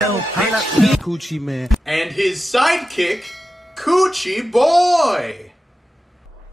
Coochie man. And his sidekick, Coochie Boy.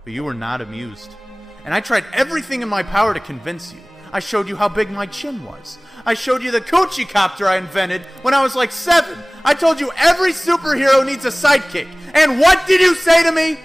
But you were not amused. And I tried everything in my power to convince you. I showed you how big my chin was. I showed you the Coochie Copter I invented when I was like seven. I told you every superhero needs a sidekick. And what did you say to me?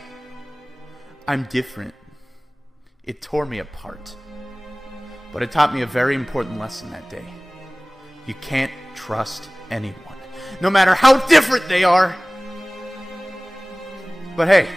I'm different. It tore me apart. But it taught me a very important lesson that day. You can't trust anyone, no matter how different they are. But hey,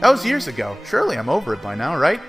that was years ago. Surely I'm over it by now, right?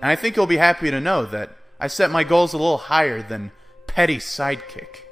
And I think you'll be happy to know that I set my goals a little higher than petty sidekick.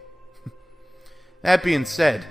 that being said,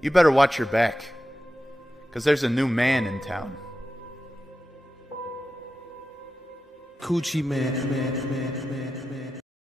you better watch your back, because there's a new man in town. Coochie man. man, man, man, man.